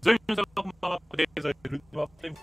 Jullie allemaal op deze aflevering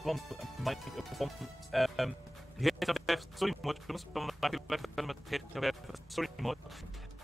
van Mike van ehm GTA 5 Story Mode. Jongens, we gaan vandaag verder met GTA 5 Story Mode.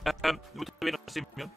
Ehm we moeten weer naar Simeon.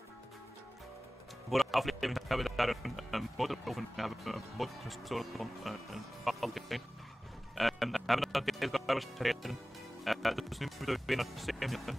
Voor de aflevering hebben we daar een, een motor of een, hebben we een motor gestolen van uh, een bepaalde ding. En we hebben dan een garbage gereden. Uh, dus nu moeten we weer naar Simeon.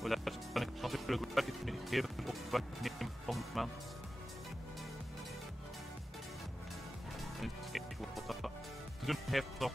Voor daar ben ik natuurlijk werk geven of werk nemen van de maand. En even wat dat te doen heeft nog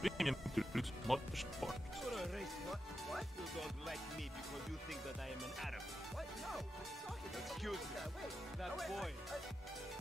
premium tools motorsport. Sort race what? What? You don't like me because you think that I am an Arab. What? No, what are you talking about? Excuse me. Wait. That Oh, wait, boy. I,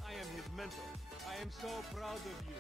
I, I am his mentor. I am so proud of you.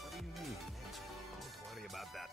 What do you mean, mentor? Don't worry about that.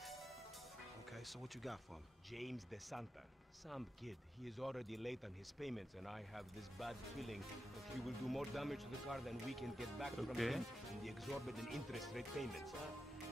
Okay, so what you got for me? James De Santa. Some kid. He is already late on his payments, and I have this bad feeling that he will do more damage to the car than we can get back from him in the exorbitant interest rate payments. Uh,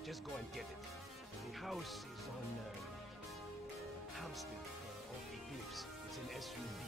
just go and get it. The house is on um, Hampstead uh, off Eclipse. It's an SUV.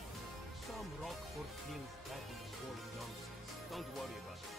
Some Rockford Hills daddy is going nonsense. Don't worry about it.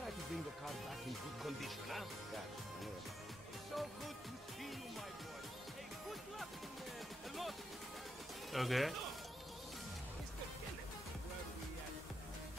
Try to bring the car back in good condition, huh? Gotcha. Yeah. It's so good to see you, my boy.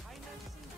Financing?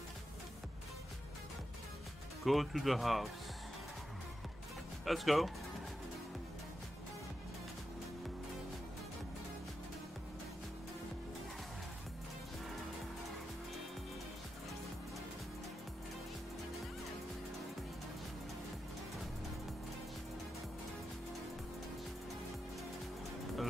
Go to the house. Let's go.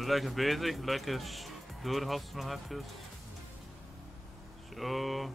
Lekker bezig, lekker doorhassen nog even. Zo.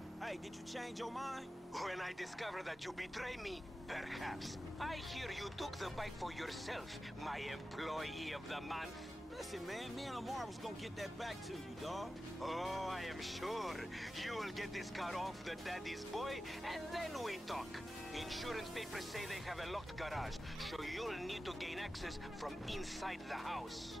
Hey, did you change your mind? When I discover that you betray me, perhaps. I hear you took the bike for yourself, my employee of the month. Listen, man, me and Lamar was gonna get that back to you, dog. Oh, I am sure. You will get this car off the daddy's boy, and then we talk. Insurance papers say they have a locked garage, so you'll need to gain access from inside the house.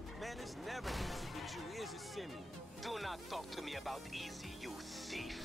Man, it's never easy with you, is it, Simeon? Do not talk to me about easy, you thief.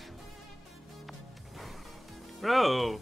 Bro.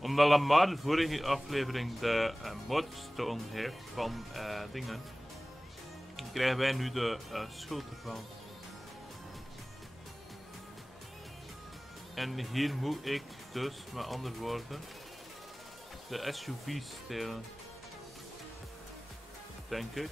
Omdat Lamar de vorige aflevering de uh, motorstone heeft van eh, dingen, krijgen wij nu de eh, schuld ervan. En hier moet ik dus, met andere woorden, de SUV stelen. Denk ik.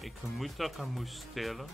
Ik vermoed dat ik hem moest stelen.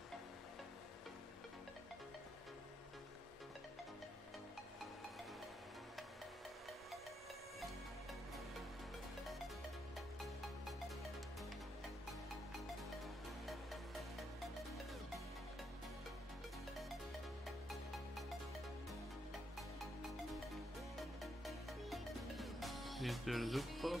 Nitro Super.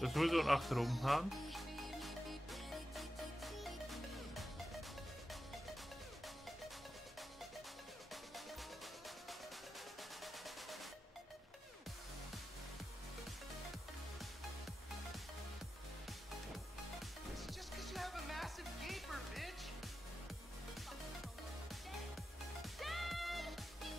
Das muss so nach oben haben.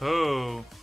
Oh.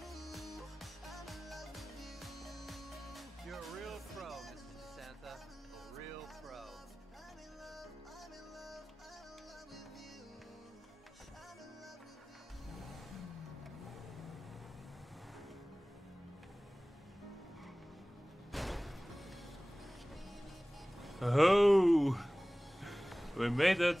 Made it.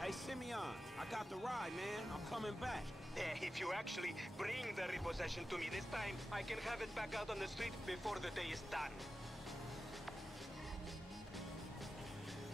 Hey, Simeon, I got the ride, man. I'm coming back. Eh, If you actually bring the repossession to me this time, I can have it back out on the street before the day is done.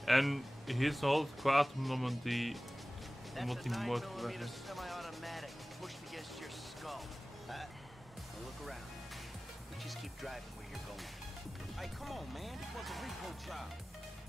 En hier is al kwaad omdat die, That's omdat a die 9 moord weg is. pushed against your skull. Uh, look around. You just keep driving where you're going. Hey, come on, man. This was a repo job.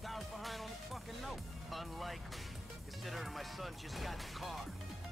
Guy was behind on the fucking note. Unlikely, considering my son just got the car.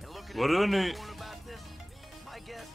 And looking What do we at need? going about this, my guess,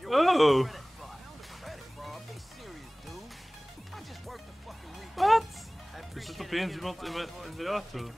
you're Oh. credit fraud. Credit fraud. Be serious, dude. I just worked the fucking repo. Wat? I zit appreciate opeens it, iemand in, kid, mijn- in de auto.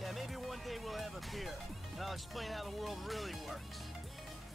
Yeah, maybe one day we'll have a beer, and I'll explain how the world really works.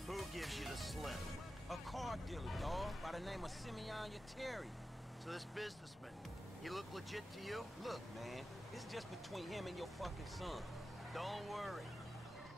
Who gives you the slip? A car dealer, dog, by the name of Simeon Yetarian. So this businessman, he look legit to you? Look, man, it's just between him and your fucking son. Don't worry.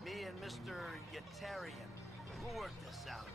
Me and Mr. Yetarian, we'll work this out.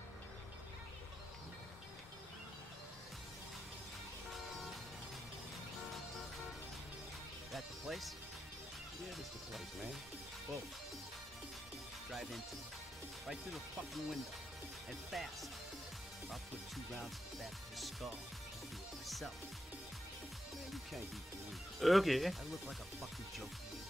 That the place? Yeah, this the place, man. Whoa. Drive into it. Right through the fucking window. And fast. I'll put two rounds in the back of his skull. I'll do it myself. Man, you can't be. Oké. I look like a fucking joke to you.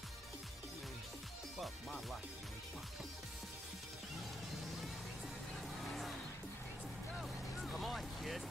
Man, fuck my life, man. Fuck. Come on, kid.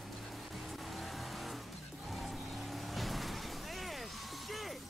Man, shit!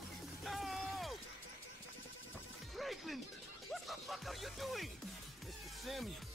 No! Franklin! What the fuck are you doing? Mr. It's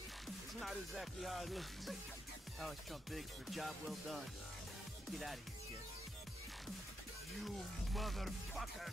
not exactly how it looks. I always trump big for job well done. Get out of here, kid. You motherfucker!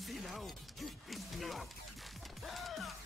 See now, you pissed me off.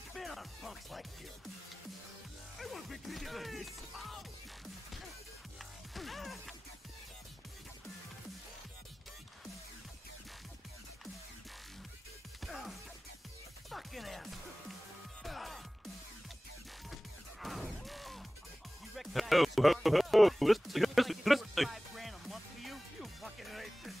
A month for you? You fucking racist.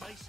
Place,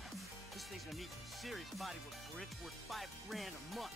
this thing's gonna need some serious body work for it. It's worth five grand a month.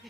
He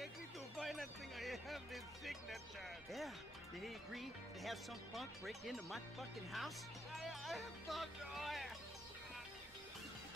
agreed to financing. I have his signature. Yeah, did he agree to have some punk break into my fucking house? I, I thought I...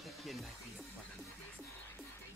That kid might be a fucking idiot.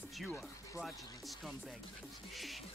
But you are a fraudulent scumbag piece of shit.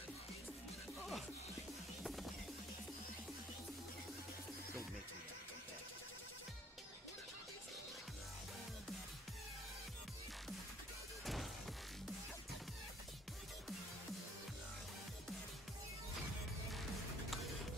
Don't make me have to go back.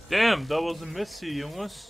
Damn, dat was een missie, jongens.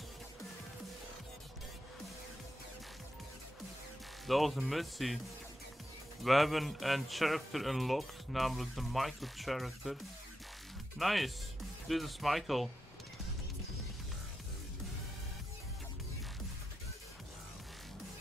Dat was een missie. We hebben een character unlocked, namelijk de Michael character. Nice. Dit is Michael.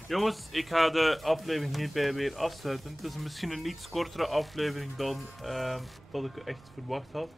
Jongens, ik ga de aflevering hierbij weer afsluiten. Het is misschien een iets kortere aflevering dan ehm, dat ik echt verwacht had.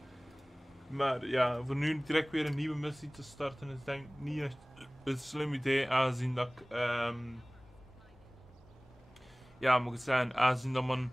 Maar ja, voor nu direct weer een nieuwe missie te starten is denk ik niet echt een slim idee, aangezien dat ik... ehm ja, moet ik zeggen, aangezien dat man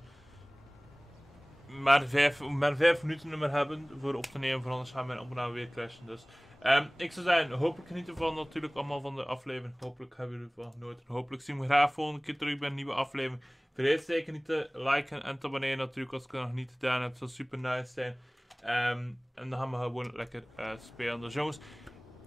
maar vijf, maar vijf minuten nummer hebben voor op te nemen, voor anders gaan mijn opname weer crashen. Dus ehm, ik zou zeggen, hopelijk genieten van natuurlijk allemaal van de aflevering. Hopelijk hebben jullie ervan genoten. Hopelijk zien we graag volgende keer terug bij een nieuwe aflevering. Vergeet zeker niet te liken en te abonneren natuurlijk als ik het nog niet gedaan heb. Het zou super nice zijn. Ehm, en dan gaan we gewoon lekker eh, spelen. Dus jongens,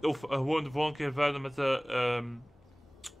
of eh, gewoon de volgende keer verder met de, ehm,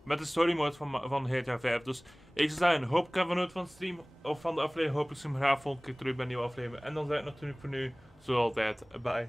met de story mode van, van GTA 5. Dus ik zou zeggen, hoop ik heb genoten van de stream of van de aflevering. Hopelijk zien we graag volgende keer terug bij een nieuwe aflevering. En dan zeg ik natuurlijk voor nu, zoals altijd, bye.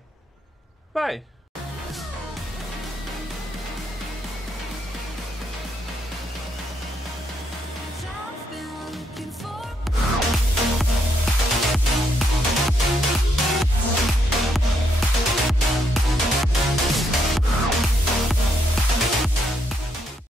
Bye.